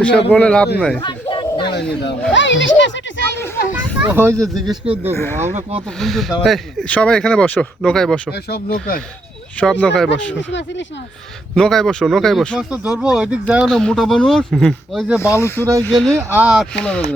এসব বলে লাভ নাই। ওই যে জিজ্ঞেস করে দেবো আমরা কত কিন্তু সবাই এখানে বসো নৌকায় বসো। সব নৌকায়। সব নৌকায় বসো। নৌকায় বসো নৌকায় বসো। তো ধরবো ওইদিক যাও না মোটা মানুষ। ওই যে বালু চূড়ায় গেলে আর তোলা যাবে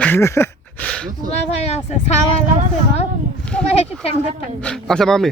আচ্ছা মামি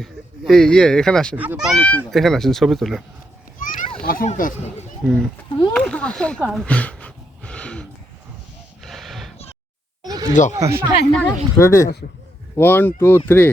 এই ইয়ে এখানে আসেন। এখানে আসেন ছবি তুলে। আসল হুম। যাও। রেডি ওয়ান টু থ্রি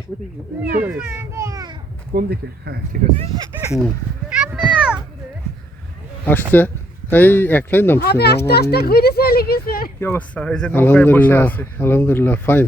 কোন দিকে? হ্যাঁ ঠিক আছে। হুম। আসছে। এই একটাই নামছে। কি অবস্থা? এই যে আলহামদুলিল্লাহ আছে। আলহামদুলিল্লাহ ফাইন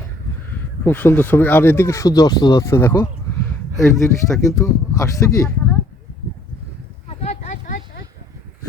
খুব সুন্দর ছবি। আর এদিকে সূর্য অস্ত যাচ্ছে দেখো। এই জিনিসটা কিন্তু আসছে কি?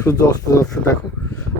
সূর্য অস্ত যাচ্ছে দেখো।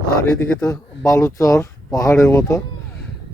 আর এদিকে তো বালু চর পাহাড়ের মতো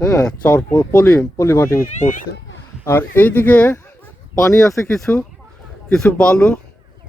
হ্যাঁ চর প- পলি পলি মাটি পড়ছে। আর এইদিকে পানি আছে কিছু কিছু বালু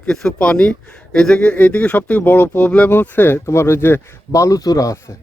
কিছু পানি। এই জায়গায় এইদিকে সব থেকে বড় প্রবলেম হচ্ছে তোমার ওই যে বালুচূড়া আছে।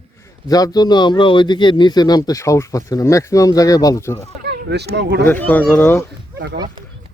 যার জন্য আমরা ওইদিকে নিচে নামতে সাহস পাচ্ছি না ম্যাক্সিমাম জায়গায় বালুচূড়া রেশমা ঘুরো করো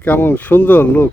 কেমন সুন্দর লোক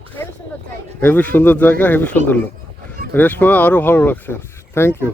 হেভি সুন্দর জায়গা। হেভি সুন্দর লোক রেশমা আরও ভালো লাগছে। থ্যাংক ইউ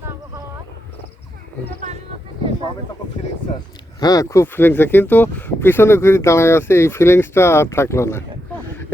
হ্যাঁ খুব ফিলিংস কিন্তু পিছনে ঘুরে দাঁড়ায় আছে, এই ফিলিংসটা আর থাকল না।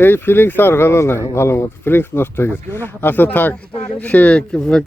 এই ফিলিংস আর হলো না, ভালো মতো। ফিলিংস নষ্ট হয়ে গেছে। আচ্ছা থাক, সে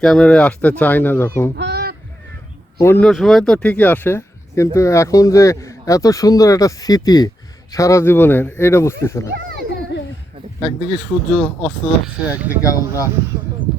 ক্যামেরায় আসতে চায় না যখন। অন্য সময় তো ঠিকই আসে, কিন্তু এখন যে এত সুন্দর একটা স্মৃতি সারা জীবনের, এটা বুঝতেছে না। একদিকে সূর্য অস্ত যাচ্ছে একদিকে আমরা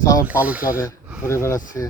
চাল পালু চারে ঘুরে বেড়াচ্ছে।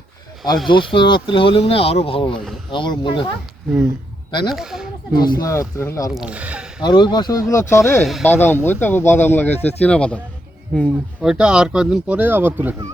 আর জ্যোৎস্না রাত্রে হলে মনে আরও ভালো লাগে আমার মনে হয়। তাই না? জ্যোৎস্না রাত্রে হলে আরও ভালো আর ওই পাশে ওইগুলো চরে বাদাম ওই তো বাদাম লাগাইছে চীনা বাদাম। হম। ওইটা আর কয়েকদিন পরে আবার তুলে ফেলব।